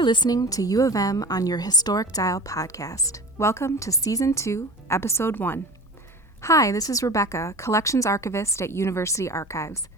are listening to U of M on your Historic Dial podcast. Welcome to Season 2, Episode 1. Hi, this is Rebecca, Collections Archivist at University Archives.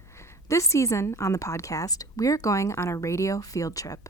This season on the podcast, we are going on a radio field trip.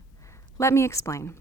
Let me explain.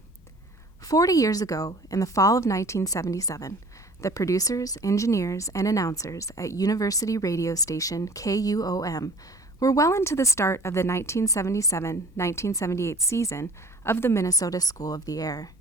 40 years ago, in the fall of 1977, the producers, engineers, and announcers at University radio station KUOM were well into the start of the 1977 1978 season of the Minnesota School of the Air.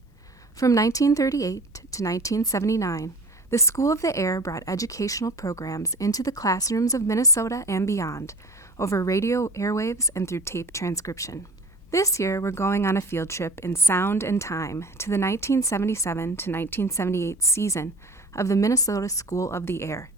From 1938 to 1979, the School of the Air brought educational programs into the classrooms of Minnesota and beyond over radio airwaves and through tape transcription. This year, we're going on a field trip in sound and time to the 1977 to 1978 season of the Minnesota School of the Air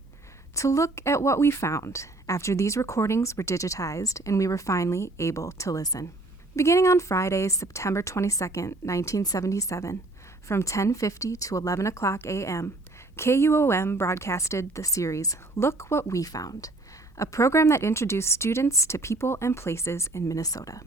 to look at what we found after these recordings were digitized and we were finally able to listen. Beginning on Friday, September 22, 1977, from 10:50 to 11 o'clock a.m., KUOM broadcasted the series Look What We Found, a program that introduced students to people and places in Minnesota.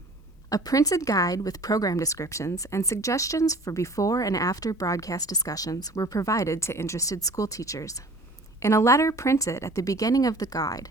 A printed guide with program descriptions and suggestions for before and after broadcast discussions were provided to interested school teachers. In a letter printed at the beginning of the guide,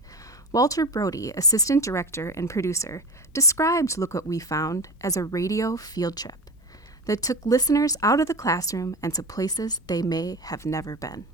Walter Brody, assistant director and producer, described Look What We Found as a radio field trip that took listeners out of the classroom and to places they may have never been.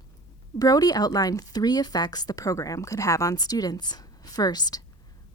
Brody outlined three effects the program could have on students. First,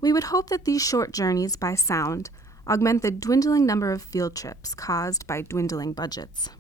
we would hope that these short journeys by sound augment the dwindling number of field trips caused by dwindling budgets.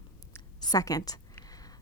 Second,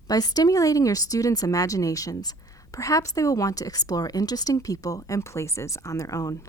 by stimulating your students' imaginations, perhaps they will want to explore interesting people and places on their own.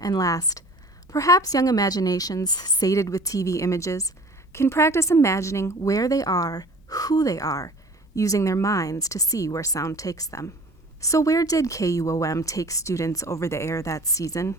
And last, perhaps young imaginations, sated with TV images, can practice imagining where they are, who they are, using their minds to see where sound takes them. So, where did KUOM take students over the air that season?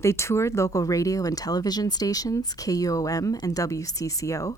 They toured local radio and television stations, KUOM and WCCO,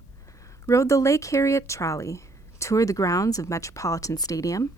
rode the Lake Harriet trolley, toured the grounds of Metropolitan Stadium,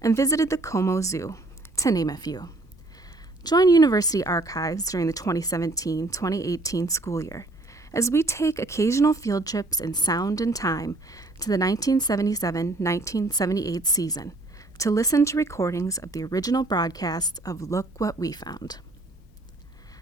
and visited the Como Zoo, to name a few. Join University Archives during the 2017 2018 school year as we take occasional field trips in sound and time to the 1977 1978 season to listen to recordings of the original broadcasts of Look What We Found.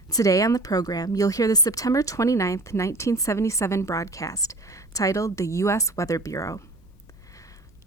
Today on the program, you'll hear the September 29, 1977 broadcast titled The U.S. Weather Bureau.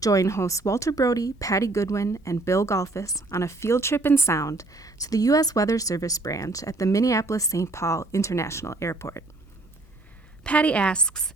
Join hosts Walter Brody, Patty Goodwin, and Bill Golfus on a field trip in sound to the U.S. Weather Service branch at the Minneapolis St. Paul International Airport. Patty asks,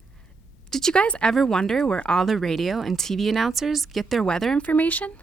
Did you guys ever wonder where all the radio and TV announcers get their weather information?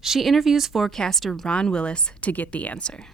She interviews forecaster Ron Willis to get the answer.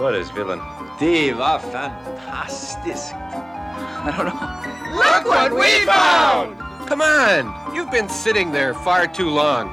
Om villain. det, Villan? Det var fantastiskt. I don't know. Look what we found! Come on! You've been sitting there far too long.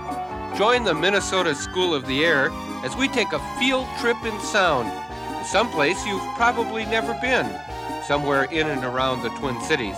Join the Minnesota School of the Air as we take a field trip in sound to someplace you've probably never been, somewhere in and around the Twin Cities.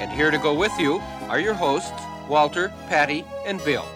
And here to go with you are your hosts, Walter, Patty, and Bill.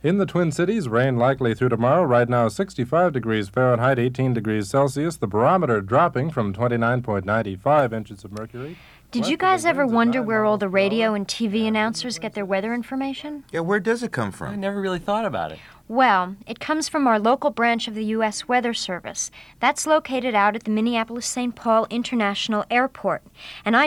In the Twin Cities, rain likely through tomorrow. Right now, 65 degrees Fahrenheit, 18 degrees Celsius. The barometer dropping from 29.95 inches of mercury. Did you guys ever wonder where all the radio and TV announcers get their weather information? Yeah, where does it come from? I never really thought about it. Well, it comes from our local branch of the U.S. Weather Service. That's located out at the Minneapolis St. Paul International Airport. And I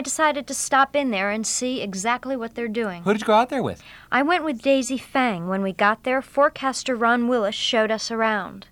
decided to stop in there and see exactly what they're doing. Who did you go out there with? I went with Daisy Fang. When we got there, forecaster Ron Willis showed us around.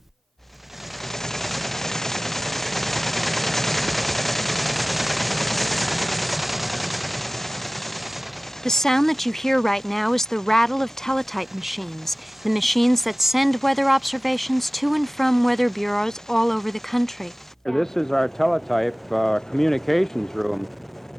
The sound that you hear right now is the rattle of teletype machines, the machines that send weather observations to and from weather bureaus all over the country. This is our teletype uh, communications room,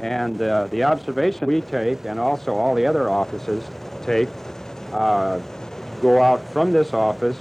and uh, the observation we take, and also all the other offices take, uh, go out from this office,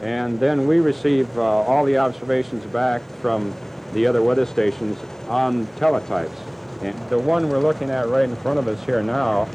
and then we receive uh, all the observations back from the other weather stations on teletypes. And the one we're looking at right in front of us here now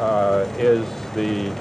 uh, is the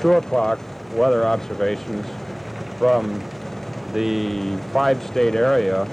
2 o'clock weather observations from the five-state area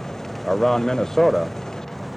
around Minnesota.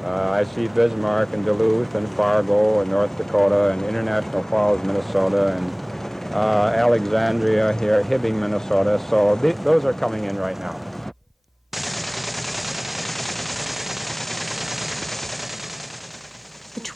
Uh, I see Bismarck and Duluth and Fargo and North Dakota and International Falls, Minnesota, and uh, Alexandria here, Hibbing, Minnesota. So th those are coming in right now.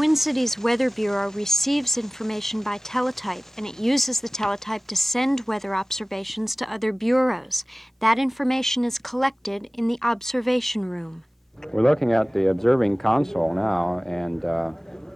Twin Cities Weather Bureau receives information by teletype, and it uses the teletype to send weather observations to other bureaus. That information is collected in the observation room. We're looking at the observing console now, and uh,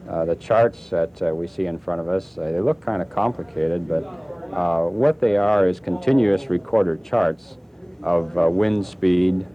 uh, the charts that uh, we see in front of us, uh, they look kind of complicated, but uh, what they are is continuous recorder charts of uh, wind speed,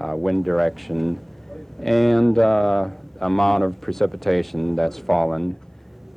wind direction, and amount of precipitation that's fallen.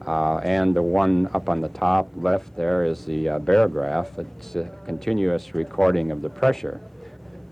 Uh, and the one up on the top left there is the uh, barograph. It's a continuous recording of the pressure.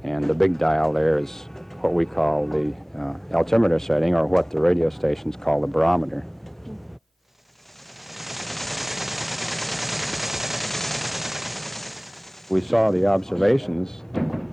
And the big dial there is what we call the uh, altimeter setting, or what the radio stations call the barometer. We saw the observations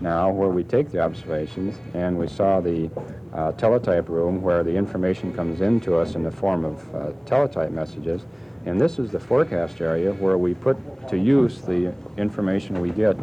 now where we take the observations, and we saw the uh, teletype room where the information comes in to us in the form of uh, teletype messages. And this is the forecast area where we put to use the information we get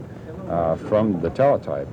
uh, from the teletype.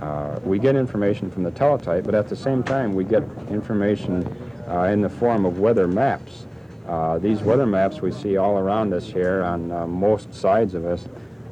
Uh, we get information from the teletype, but at the same time we get information uh, in the form of weather maps. Uh, these weather maps we see all around us here on most sides of us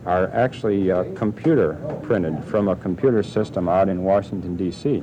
are actually uh, computer printed from a computer system out in Washington, D.C.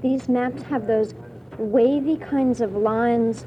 These maps have those wavy kinds of lines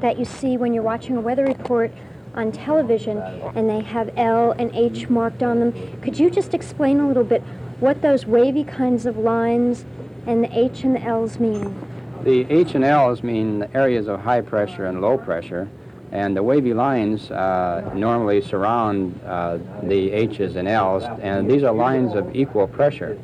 that you see when you're watching a weather report on television, and they have L and H marked on them. Could you just explain a little bit what those wavy kinds of lines and the H and the L's mean? The H and L's mean the areas of high pressure and low pressure. And the wavy lines uh, normally surround uh, the H's and L's, and these are lines of equal pressure.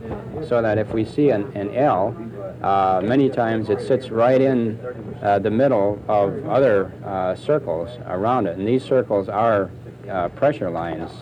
So that if we see an, an L, uh, many times it sits right in uh, the middle of other uh, circles around it. And these circles are uh, pressure lines.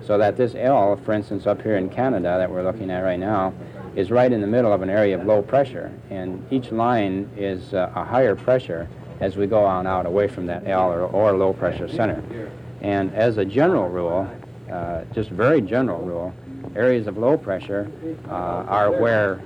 So that this L, for instance, up here in Canada that we're looking at right now, is right in the middle of an area of low pressure. And each line is a higher pressure as we go on out away from that L or, or low pressure center. And as a general rule, uh, just very general rule, areas of low pressure uh, are where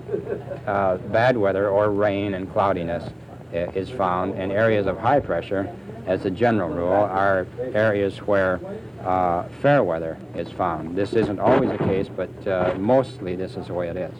uh, bad weather or rain and cloudiness uh, is found, and areas of high pressure, as a general rule, are areas where uh, fair weather is found. This isn't always the case, but uh, mostly this is the way it is.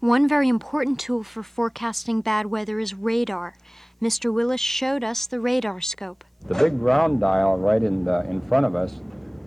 One very important tool for forecasting bad weather is radar. Mr. Willis showed us the radar scope. The big round dial right in, the, in front of us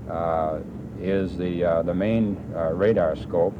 uh, is the, uh, the main uh, radar scope.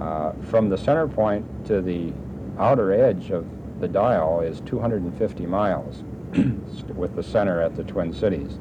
Uh, from the center point to the outer edge of the dial is 250 miles with the center at the Twin Cities.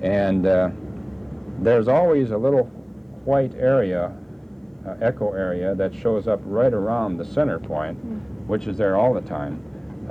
And uh, there's always a little white area, uh, echo area, that shows up right around the center point, which is there all the time.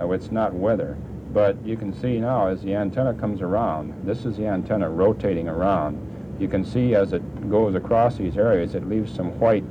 Uh, it's not weather. But you can see now as the antenna comes around, this is the antenna rotating around. You can see as it goes across these areas, it leaves some white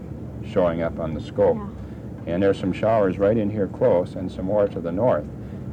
showing up on the scope. Yeah. And there's some showers right in here close and some more to the north.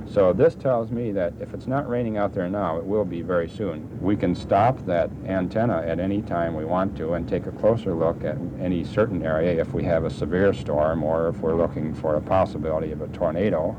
So this tells me that if it's not raining out there now, it will be very soon. We can stop that antenna at any time we want to and take a closer look at any certain area if we have a severe storm or if we're looking for a possibility of a tornado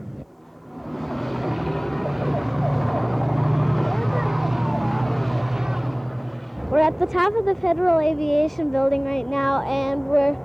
We're at the top of the Federal Aviation Building right now, and we're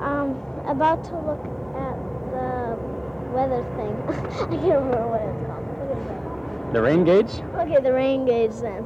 um, about to look weather thing. I can't remember what it's called. The rain gauge? Okay, the rain gauge then.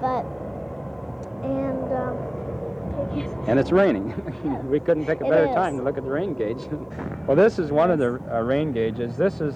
But, and, um, and it's raining. we couldn't pick a better time to look at the rain gauge. well, this is one of the uh, rain gauges. This is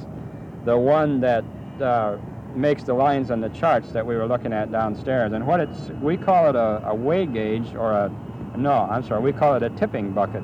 the one that uh, makes the lines on the charts that we were looking at downstairs. And what it's, we call it a, a weigh gauge or a, no, I'm sorry, we call it a tipping bucket.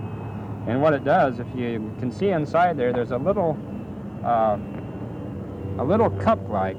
And what it does, if you can see inside there, there's a little, uh, a little cup-like,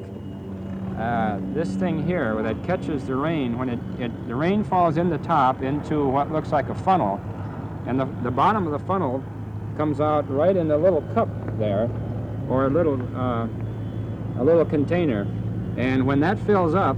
uh, this thing here that catches the rain when it, it, the rain falls in the top into what looks like a funnel. And the, the bottom of the funnel comes out right in the little cup there, or a little, uh, a little container. And when that fills up,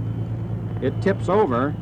it tips over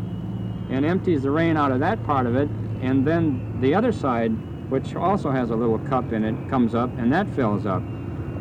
and empties the rain out of that part of it, and then the other side, which also has a little cup in it, comes up, and that fills up.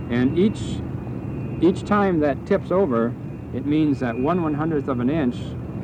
And each, each time that tips over, it means that one one hundredth of an inch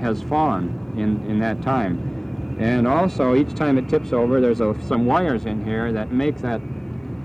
has fallen in, in that time. And also, each time it tips over, there's a, some wires in here that make that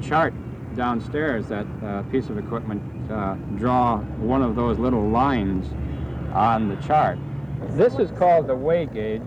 chart downstairs, that uh, piece of equipment, uh, draw one of those little lines on the chart. This is called the weigh gauge,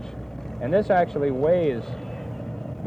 and this actually weighs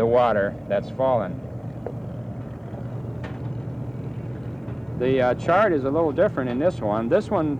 the water that's fallen. The uh, chart is a little different in this one. This one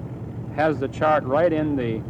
has the chart right in the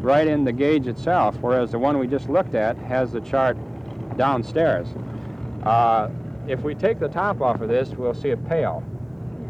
right in the gauge itself, whereas the one we just looked at has the chart downstairs. Uh, if we take the top off of this, we'll see a pail,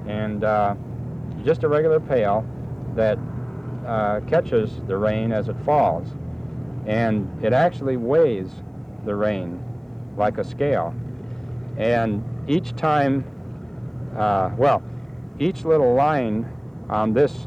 and uh, just a regular pail that uh, catches the rain as it falls, and it actually weighs the rain like a scale. And each time, uh, well, each little line on this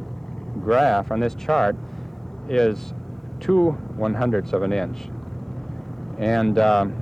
graph, on this chart, is two one hundredths of an inch. And um,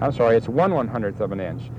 I'm sorry, it's one one hundredth of an inch.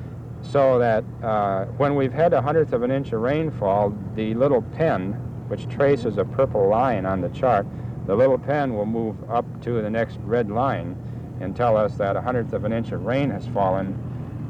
So that uh, when we've had a hundredth of an inch of rainfall, the little pen, which traces a purple line on the chart, the little pen will move up to the next red line and tell us that a hundredth of an inch of rain has fallen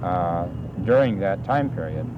uh, during that time period.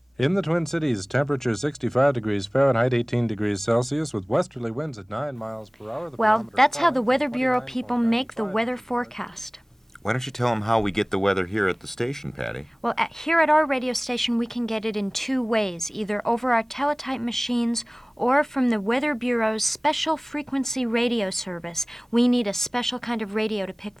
In the Twin Cities, temperature 65 degrees Fahrenheit, 18 degrees Celsius, with westerly winds at 9 miles per hour. The Well, that's how the Weather Bureau people make the weather forecast. Why don't you tell them how we get the weather here at the station, Patty? Well, at, here at our radio station, we can get it in two ways either over our teletype machines or from the Weather Bureau's special frequency radio service. We need a special kind of radio to pick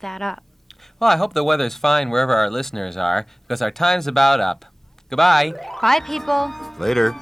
that up. Well, I hope the weather's fine wherever our listeners are, because our time's about up. Goodbye. Bye, people. Later.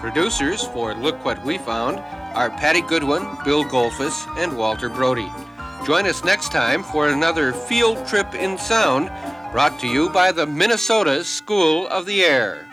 Producers for Look What We Found are Patty Goodwin, Bill Golfus, and Walter Brody. Join us next time for another field trip in sound brought to you by the Minnesota School of the Air.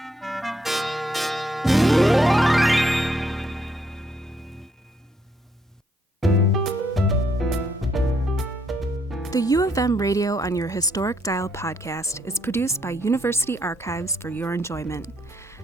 The U of M Radio on Your Historic Dial podcast is produced by University Archives for your enjoyment.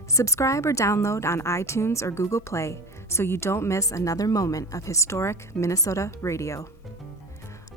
Subscribe or download on iTunes or Google Play so you don't miss another moment of historic Minnesota radio.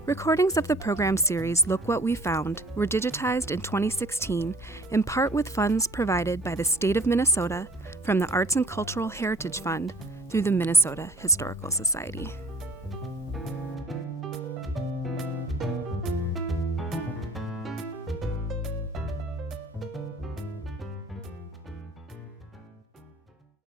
Recordings of the program series Look What We Found were digitized in 2016 in part with funds provided by the state of Minnesota from the Arts and Cultural Heritage Fund through the Minnesota Historical Society.